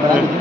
सलातम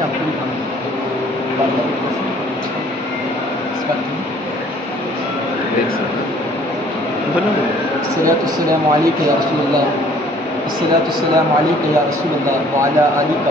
या रसूल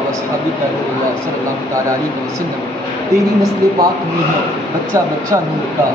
असलातम तेरी नस्ल पाक में है बच्चा बच्चा नूर का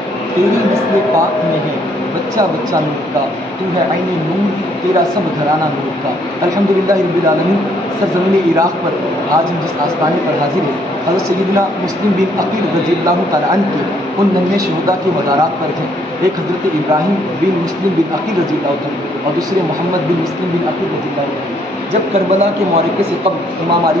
तेरी नस्ल पाक में है बच्चा बच्चा नूर का तू है आइन नूर तेरा सब घराना नूर का अल्हम्दुलिल्लाह रब्बिल आलमीन सरजमीन इराक़ पर आज हम जिस आस्थाने पर हाजिर हैं हज़रत सैदना मुस्लिम बिन अकील रज़ी अल्लाह के उन नन्हे शहदा के मज़ारात पर थे एक हज़रत इब्राहिम बिन मुस्लिम बिन अकील रज़ी और दूसरे मोहम्मद बिन मुस्लिम बिन अकील रज़ी जब करबला के मौरक़े से कब इमाम आली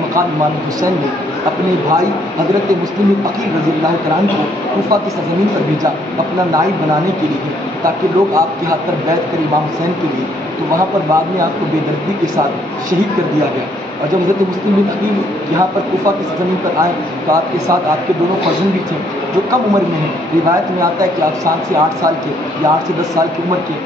मकाम इमाम हुसैन ने अपने भाई हज़रत मुस्लिम बिन अकील रज़ी अल्लाह को कोफा की सरजमीन पर भेजा, अपना नाइब बनाने के लिए, ताकि लोग आपके हाथ पर बैठ कर इमाम हुसैन के लिए तो वहाँ पर बाद में आपको बेदर्दी के साथ शहीद कर दिया गया। और जब हज़रत मुस्लिम बिन अकील यहाँ पर कोफा की ज़मीन पर आए तो आपके साथ आपके दोनों फर्जन भी थे, जो कम उम्र में हैं। रिवायत में आता है कि आप सात से आठ साल के या आठ से दस साल की उम्र के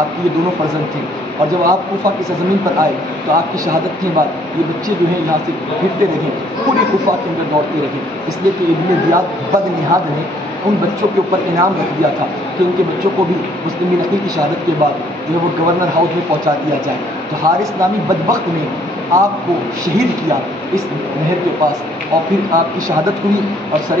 आपके ये दोनों फर्जन थे। और जब आप कोफा की सरजमीन पर आए तो आपकी शहादत के बाद ये बच्चे जो हैं यहाँ से फिरते रहे, पूरे कोफा के अंदर दौड़ते रहे। इसलिए कि इबन ज़ियाद बदनिहाद ने उन बच्चों के ऊपर इनाम रख दिया था कि उनके बच्चों को भी मुस्लिम नकील की शहादत के बाद जो है वो गवर्नर हाउस में पहुँचा दिया जाए। तो हारिस नामी बदबक ने आपको शहीद किया इस नहर के पास और फिर आपकी शहादत हुई और सर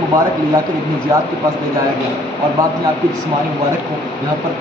मुबारक ले जाकर इबन ज़ियाद के पास ले जाया गया। और बाद में आपके जिसमान मुबारक को यहाँ पर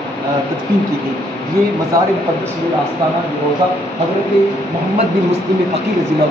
तदफीन की गई। ये मज़ार मुकदस आस्थाना रोज़ा हज़रत मोहम्मद बिन मुस्लिम फ़कीर रजील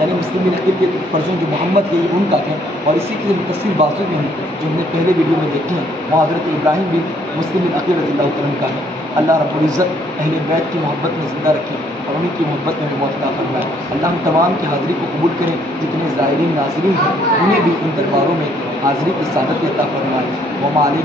यानी मुस्लिम अकील के फर्जन जो मोहम्मद के उनका थे। और इसी के मुतसर बाजू में जो हमने पहले वीडियो में देखी हैं। वहाँ हज़रत इब्राहिम बिन मुस्लिम अकील रज़ी का है। अल्लाह रबुल्ज़त अहल बैत की मोहब्बत में ज़िंदा रखें और उन्हीं की मोहब्बत में मौत का फरमाए अल्लाह हम तमाम की हाज़िरी को कबूल करें जितने ज़ायरीन नाजरीन हैं उन्हें भी इन दरबारों में हाज़िरी की सादत अता फरमाए वमाल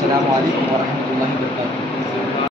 सलाम वरहमल वर्का